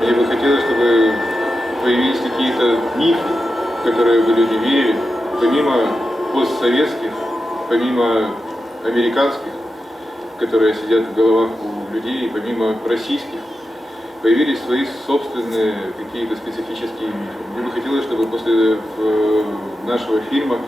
Мне бы хотелось, чтобы появились какие-то мифы, в которые бы люди верили, помимо постсоветских, помимо американских, которые сидят в головах у людей, помимо российских, появились свои собственные какие-то специфические мифы. Мне бы хотелось, чтобы после э, нашего фильма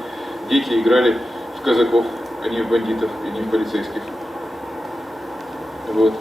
дети играли в казаков, а не в бандитов и не в полицейских. Вот.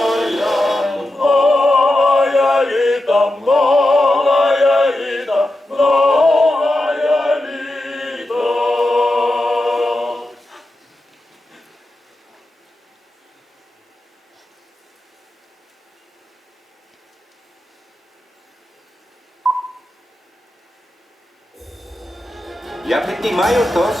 Я піднімаю тост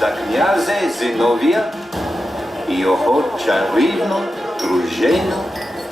за князя Зиновія і його чарівну дружину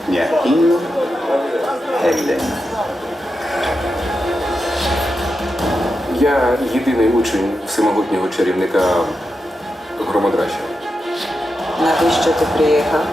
княгиню Гелену. Я єдиний учень всемогутнього чарівника Громодрача. Навіщо ти приїхав?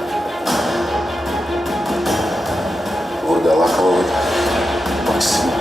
Вурдалака ловити. Максим.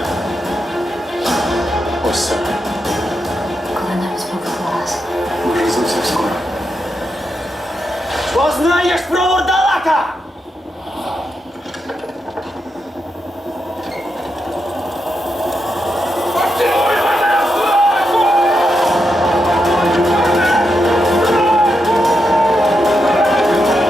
There's.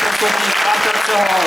Присутній автор цього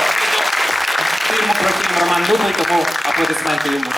фільму про фільм Роман Дубий, тому аплодисменти йому.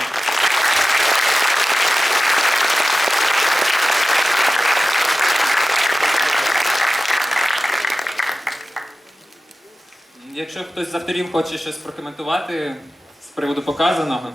Якщо хтось з авторів хоче щось прокоментувати з приводу показаного.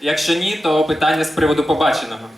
Якщо ні, то питання з приводу побаченого.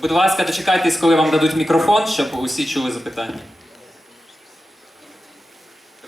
Будь ласка, дочекайтесь, коли вам дадуть мікрофон, щоб усі чули запитання.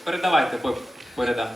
Передавайте, передам.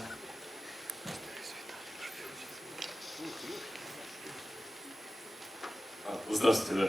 Здравствуйте, да.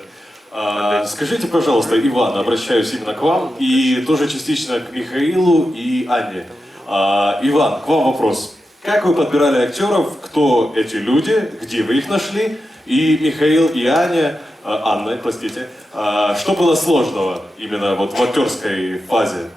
А, скажите, пожалуйста, Иван, обращаюсь именно к вам и тоже частично к Михаилу и Анне. А, Иван, к вам вопрос. Как вы подбирали актеров, кто эти люди, где вы их нашли? И Михаил и Аня, а, Анна, простите, а, что было сложного именно вот в актерской фазе?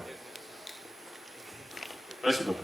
Спасибо.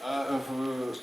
А в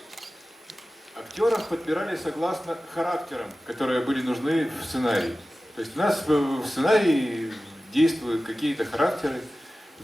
актерах подбирали согласно характерам, которые были нужны в сценарии. То есть у нас в сценарии действуют какие-то характеры,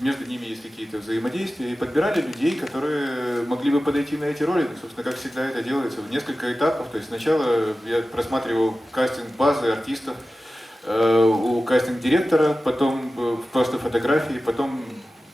между ними есть какие-то взаимодействия, и подбирали людей, которые могли бы подойти на эти роли. Ну, собственно, как всегда это делается в несколько этапов. То есть сначала я просматривал кастинг базы артистов, э, у кастинг-директора, потом э, просто фотографии, потом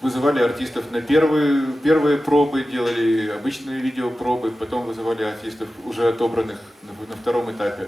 вызывали артистов на первые, первые пробы, делали обычные видеопробы, потом вызывали артистов уже отобранных на, втором этапе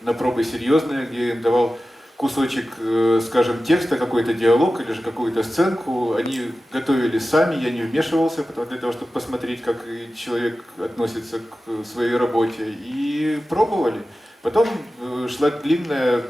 на пробы серьезные, где им давал кусочек, э, скажем, текста, какой-то диалог или же какую-то сценку. Они готовили сами, я не вмешивался, потому, для того, чтобы посмотреть, как человек относится к своей работе. И пробовали. Потом э, шла длинная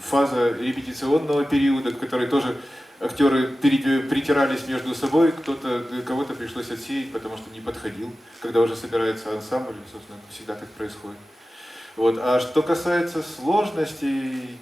фаза репетиционного периода, в которой тоже актеры притирались между собой, кто-то, кого-то пришлось отсеять, потому что не подходил, когда уже собирается ансамбль, собственно, всегда так происходит. Вот. А что касается сложностей,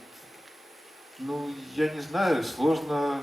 ну, я не знаю, сложно...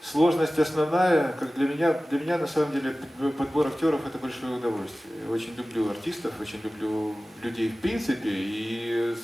Сложность основная, как для меня, для меня на самом деле подбор актеров это большое удовольствие. Я очень люблю артистов, очень люблю людей в принципе, и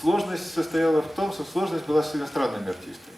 сложность состояла в том, что сложность была с иностранными артистами.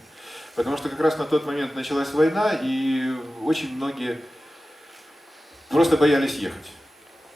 Потому что как раз на тот момент началась война, и очень многие просто боялись ехать.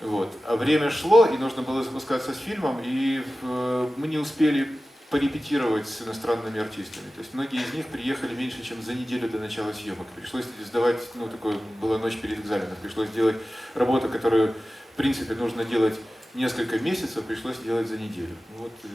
Вот. А время шло, и нужно было запускаться с фильмом, и э, мы не успели порепетировать с иностранными артистами. То есть многие из них приехали меньше, чем за неделю до начала съемок. Пришлось сдавать, ну, такое, была ночь перед экзаменом, пришлось делать работу, которую, в принципе, нужно делать несколько месяцев, пришлось делать за неделю. Вот э,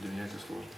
для меня это сложность.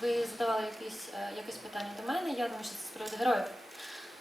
Ви задавали якісь, е, якесь питання до мене, я думаю, що це з приводу героїв.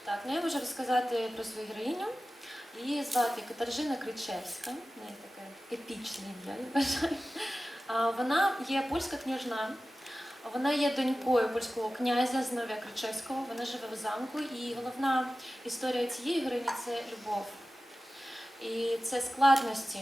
Так, ну я можу розказати про свою героїню. Її звати Катаржина Кричевська, в неї таке епічне ім'я, я вважаю. Вона є польська княжна, вона є донькою польського князя Зиновія Кричевського, вона живе в замку, і головна історія цієї героїні це любов. І це складності,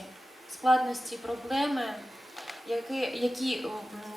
складності, проблеми, які, які,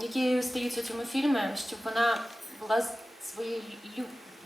які стаються у цьому фільмі, щоб вона була своєю.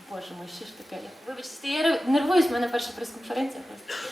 Боже мой, що ж таке? Вибачте, я нервуюсь, в мене перша прес-конференція просто.